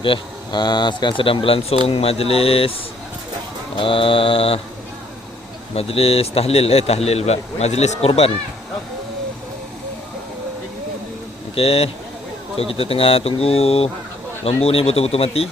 Okey, uh, sekarang sedang berlangsung majlis uh, majlis tahlil eh tahlil pula. Majlis kurban. Okey. So kita tengah tunggu lembu ni betul-betul mati.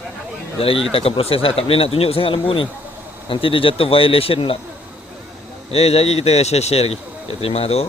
Sekejap lagi kita akan proses lah. Tak boleh nak tunjuk sangat lembu ni. Nanti dia jatuh violation pula. Eh, sekejap lagi kita share-share lagi. Okay, terima tu.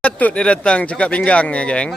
Patut dia datang cekap pinggang ya, geng.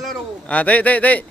Ah, tarik, tarik, tarik.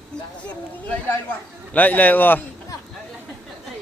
La ilaha illallah.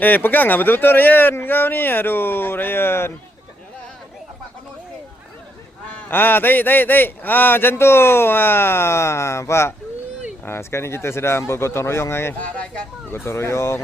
Eh, pegang ah betul-betul Ryan kau ni. Aduh, Ryan. Ah, tarik, tarik, tarik. Ah, macam tu. Ah, Pak. Ah, sekarang ni kita sedang bergotong royong ah, geng. Bergotong royong.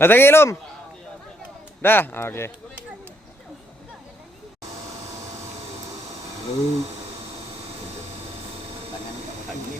Dah tarik belum? Dah. Ah, okey.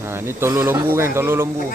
Ha, ni tolu lembu kan, tolu lembu.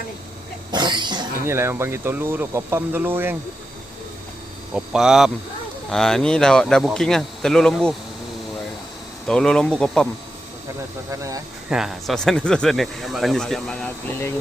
Inilah yang panggil tolu tu, kopam tolu kan. Kopam. Ha, ni dah dah booking ah, telur lembu. Tolu lembu kopam. Suasana-suasana eh. Ha, suasana suasana. Panjang sikit. Keliling,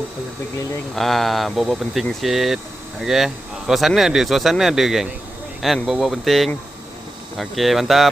keliling. Ah, bawa penting sikit. Okey. Suasana ada, suasana ada geng. Kan, bawa penting. Okey, mantap.